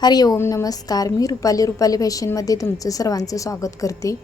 हरि ओम नमस्कार. मी रुपाली रुपाली फॅशनमध्ये तुमचं सर्वांचं स्वागत करते.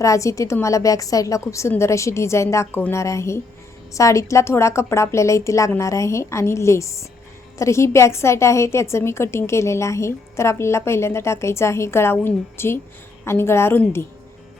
तर आज इथे तुम्हाला बॅक साईडला खूप सुंदर अशी डिझाईन दाखवणार आहे. साडीतला थोडा कपडा आपल्याला इथे लागणार आहे आणि लेस तर ही बॅक साईड आहे त्याचं मी कटिंग केलेलं आहे. तर आपल्याला पहिल्यांदा टाकायचं आहे गळा उंची आणि गळा रुंदी.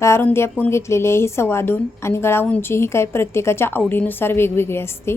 गळा रुंदी आपण घेतलेली आहे ही सव्वा दोन आणि गळा उंची ही काय प्रत्येकाच्या आवडीनुसार वेगवेगळी असते.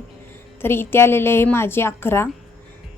तर इथे आलेले आहे माझी अकरा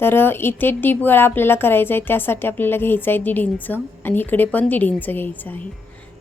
तर इथे डीप गळा आपल्याला करायचा आहे त्यासाठी आपल्याला घ्यायचं आहे दीड इंच आणि इकडे पण दीड इंच घ्यायचं आहे.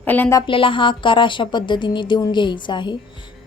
पहिल्यांदा आपल्याला हा आकार अशा पद्धतीने देऊन घ्यायचा आहे.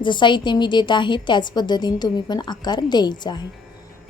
जसा इथे मी देत आहे त्याच पद्धतीने तुम्ही पण आकार द्यायचा आहे.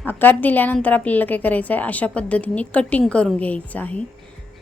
आकार दिल्यानंतर आपल्याला काय करायचं आहे अशा पद्धतीने कटिंग करून घ्यायचं आहे.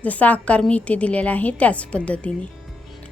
जसा आकार मी इथे दिलेला आहे त्याच पद्धतीने.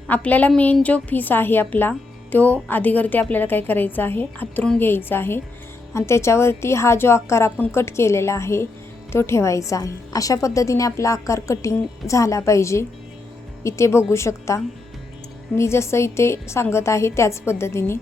आपल्याला मेन जो फीस आहे आपला तो आधीवरती आपल्याला काय करायचं आहे हातरून घ्यायचा आहे. आणि त्याच्यावरती हा जो आकार आपण कट केलेला आहे तो ठेवायचा आहे. अशा पद्धतीने आपला आकार कटिंग झाला पाहिजे. इथे बघू शकता. मी जसं इथे सांगत आहे त्याच पद्धतीने.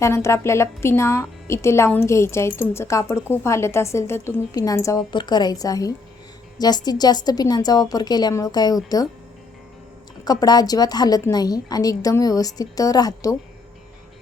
त्यानंतर आपल्याला पिना इथे लावून घ्यायच्या आहे. तुमचं कापड खूप हालत असेल तर तुम्ही पिनांचा वापर करायचा आहे. जास्तीत जास्त पिनांचा वापर केल्यामुळं काय होतं? कपडा अजिबात हालत नाही आणि एकदम व्यवस्थित राहतो.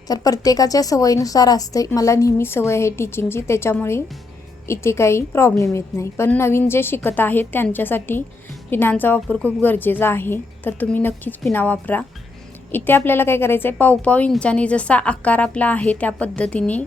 तर प्रत्येकाच्या सवयीनुसार असते मला नेहमी सवय आहे टीचिंगची त्याच्यामुळे इथे काही प्रॉब्लेम येत नाही. पण नवीन जे शिकत आहेत त्यांच्यासाठी पिनांचा वापर खूप गरजेचा आहे. तर तुम्ही नक्कीच पिना वापरा. इथे आपल्याला काय करायचं आहे पावपाव इंचाने जसा आकार आपला आहे त्या पद्धतीने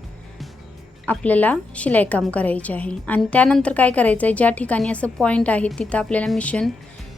आपल्याला शिलाईकाम करायचे आहे. आणि त्यानंतर काय करायचं आहे ज्या ठिकाणी असं पॉईंट आहे तिथं आपल्याला मिशन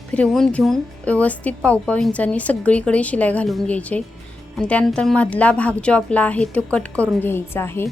फिरवून घेऊन व्यवस्थित पावपाव पाव इंचांनी सगळीकडे शिलाई घालून घ्यायची आहे. आणि त्यानंतर मधला भाग जो आपला आहे तो कट करून घ्यायचा आहे.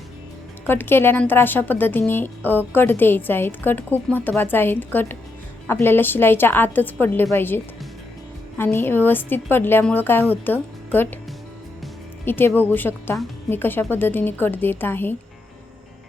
कट केल्यानंतर अशा पद्धतीने कट द्यायचा आहे. कट खूप महत्त्वाचा आहे. कट आपल्याला शिलाईच्या आतच पडले पाहिजेत. आणि व्यवस्थित पडल्यामुळं काय होतं? कट. इथे बघू शकता मी कशा पद्धतीने कट देत आहे.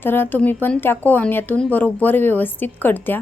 तर तुम्ही पण त्या कोण्यातून बरोबर व्यवस्थित कट द्या.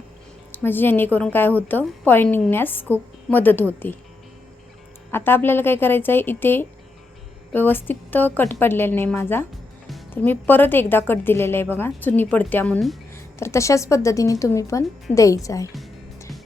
म्हणजे जेणेकरून काय होतं? पॉईंट निघण्यास खूप मदत होते. आता आपल्याला काय करायचं आहे इथे व्यवस्थित कट पडलेला नाही माझा. तर मी परत एकदा कट दिलेला आहे बघा चुनी पडत्या म्हणून. तर तशाच पद्धतीने तुम्ही पण द्यायचं आहे.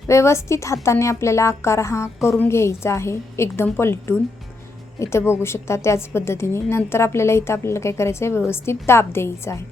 व्यवस्थित हाताने आपल्याला आकार हा करून घ्यायचा आहे एकदम पलटून. इथे बघू शकता त्याच पद्धतीने. नंतर आपल्याला इथं आपल्याला काय करायचं आहे व्यवस्थित दाब द्यायचा आहे.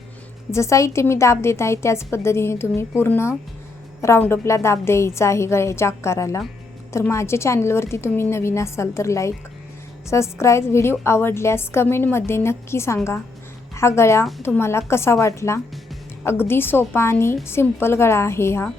जसा इथे मी दाब देत आहे त्याच पद्धतीने तुम्ही पूर्ण राऊंडअपला दाब द्यायचा आहे गळ्याच्या आकाराला. तर माझ्या चॅनलवरती तुम्ही नवीन असाल तर लाईक सबस्क्राईब व्हिडिओ आवडल्यास कमेंटमध्ये नक्की सांगा. हा गळा तुम्हाला कसा वाटला? अगदी सोपा आणि सिंपल गळा आहे हा.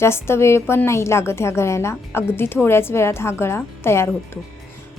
जास्त वेळ पण नाही लागत ह्या गळ्याला. अगदी थोड्याच वेळात हा गळा तयार होतो.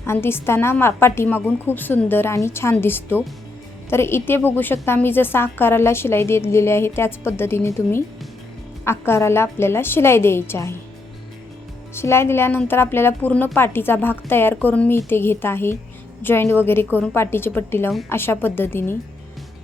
आणि दिसताना मा पाठीमागून खूप सुंदर आणि छान दिसतो. तर इथे बघू शकता मी जसं आकाराला शिलाई दिलेली आहे त्याच पद्धतीने तुम्ही आकाराला आपल्याला शिलाई द्यायची आहे. शिलाई दिल्यानंतर आपल्याला पूर्ण पाठीचा भाग तयार करून मी इथे घेत आहे. जॉईंट वगैरे करून पाठीची पट्टी लावून अशा पद्धतीने.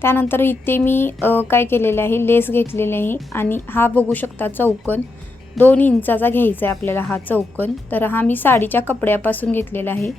त्यानंतर इथे मी काय केलेलं आहे लेस घेतलेले आहे आणि हा बघू शकता चौकन दोन इंचाचा घ्यायचा आहे आपल्याला हा चौकन तर हा मी साडीच्या कपड्यापासून घेतलेला आहे.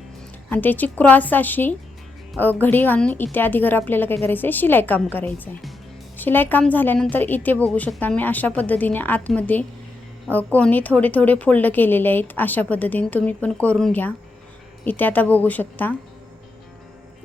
आणि त्याची क्रॉस अशी घडी घालून इथे अधिकार आपल्याला काय करायचं आहे शिलाईकाम करायचं आहे शिलाईकाम झाल्यानंतर इथे बघू शकता मी अशा पद्धतीने आतमध्ये कोणी थोडे थोडे फोल्ड केलेले आहेत अशा पद्धतीने तुम्ही पण करून घ्या. इथे आता बघू शकता.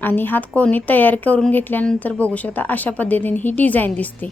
आणि हात कोणी तयार करून घेतल्यानंतर बघू शकता अशा पद्धतीने ही डिझाईन दिसते.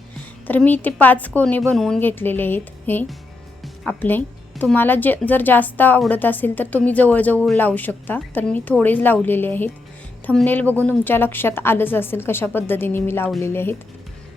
तर मी इथे पाच कोणे बनवून घेतलेले आहेत हे आपले. तुम्हाला जे जर जास्त आवडत असेल तर तुम्ही जवळजवळ लावू शकता. तर मी थोडेच लावलेले आहेत. थंबनेल बघून तुमच्या लक्षात आलंच असेल कशा पद्धतीने मी लावलेले आहेत.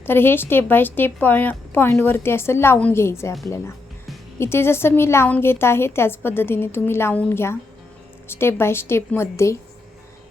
तर हे स्टेप बाय स्टेप पॉ पॉईंटवरती असं लावून घ्यायचं आहे आपल्याला. इथे जसं मी लावून घेत आहे त्याच पद्धतीने तुम्ही लावून घ्या स्टेप बाय स्टेपमध्ये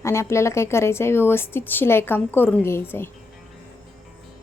आणि आपल्याला काय करायचं आहे व्यवस्थित शिलाईकाम करून घ्यायचं आहे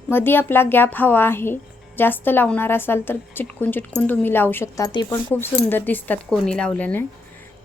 मध्ये आपला गॅप हवा आहे जास्त लावणार असाल तर चिटकून चिटकून तुम्ही लावू शकता. ते पण खूप सुंदर दिसतात कोणी लावल्याने.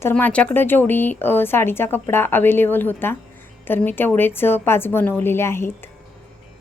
तर माझ्याकडं जेवढी साडीचा कपडा अवेलेबल होता तर मी तेवढेच पाच बनवलेले आहेत.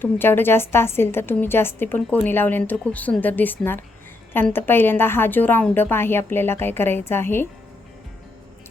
तुमच्याकडे जास्त असेल तर तुम्ही जास्त पण कोणी लावल्यानंतर खूप सुंदर दिसणार. त्यानंतर पहिल्यांदा हा जो राऊंडअप आहे आपल्याला काय करायचा आहे?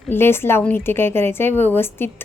लेस लावून इथे काय करायचं आहे? व्यवस्थित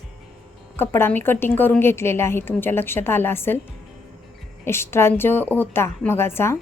कपडा मी कटिंग करून घेतलेला आहे तुमच्या लक्षात आला असेल. एक्स्ट्रा जो होता मगाचा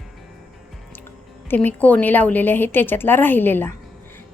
ते मी कोणे लावलेले आहे त्याच्यातला राहिलेला.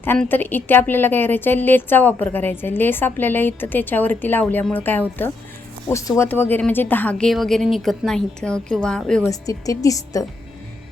त्यानंतर इथे आपल्याला काय करायचं आहे? लेसचा वापर करायचा आहे. लेस आपल्याला इथं त्याच्यावरती लावल्यामुळं काय होतं? उसवत वगैरे म्हणजे धागे वगैरे निघत नाहीत किंवा व्यवस्थित ते दिसतं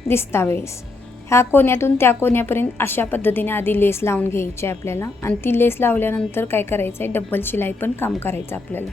दिसता वेळेस. ह्या कोण्यातून त्या कोण्यापर्यंत अशा पद्धतीने आधी लेस लावून घ्यायची आहे आपल्याला. आणि ती लेस लावल्यानंतर काय करायचं आहे? डब्बल शिलाई पण काम करायचं आपल्याला.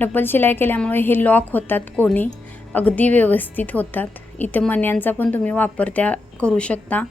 डब्बल शिलाई केल्यामुळे हे लॉक होतात कोणी अगदी व्यवस्थित होतात. इथं मण्यांचा पण तुम्ही वापर त्या करू शकता.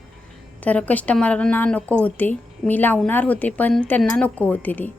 तर कस्टमरांना नको होते. मी लावणार होते पण त्यांना नको होते ते.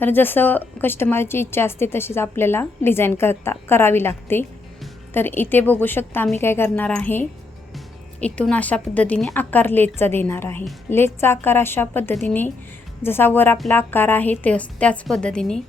तर जसं कस्टमरची इच्छा असते तशीच आपल्याला डिझाईन करता करावी लागते. तर इथे बघू शकता मी काय करणार आहे. इथून अशा पद्धतीने आकार लेसचा देणार आहे. लेसचा आकार अशा पद्धतीने जसा वर आपला आकार आहे त्याच त्याच पद्धतीने.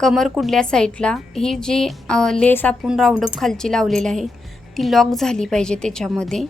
कमर कुडल्या साईडला ही जी लेस आपण राऊंडअप खालची लावलेली आहे ती लॉक झाली पाहिजे त्याच्यामध्ये.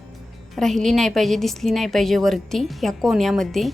राहिली नाही पाहिजे दिसली नाही पाहिजे वरती ह्या कोण्यामध्ये.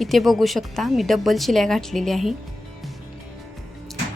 इथे बघू शकता मी डब्बल शिलाई घातलेली आहे.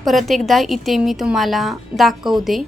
परत एकदा इथे मी तुम्हाला दाखवते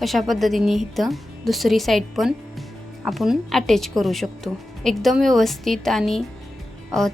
कशा पद्धतीने इथं दुसरी साईड पण. आपण अटॅच करू शकतो. एकदम व्यवस्थित आणि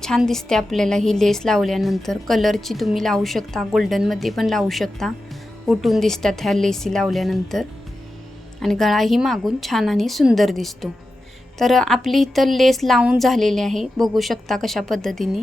छान दिसते आपल्याला ही लेस लावल्यानंतर. कलरची तुम्ही लावू शकता गोल्डनमध्ये पण लावू शकता. उठून दिसतात ह्या लेसी लावल्यानंतर. आणि गळाही मागून छान आणि सुंदर दिसतो. तर आपली इथं लेस लावून झालेली आहे. बघू शकता कशा पद्धतीने.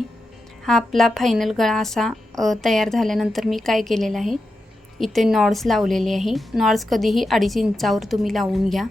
हा आपला फायनल गळा असा तयार झाल्यानंतर मी काय केलेलं आहे? इथे नॉड्स लावलेले आहे. नॉड्स कधीही अडीच इंचावर तुम्ही लावून घ्या.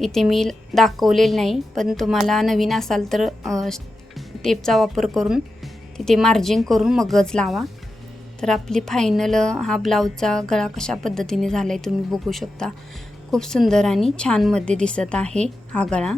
इथे मी दाखवलेलं नाही पण तुम्हाला नवीन असाल तर टेपचा वापर करून तिथे मार्जिंग करून मगज लावा. तर आपली फायनल हा ब्लाऊजचा गळा कशा पद्धतीने झाला आहे तुम्ही बघू शकता. खूप सुंदर आणि छानमध्ये दिसत आहे हा गळा.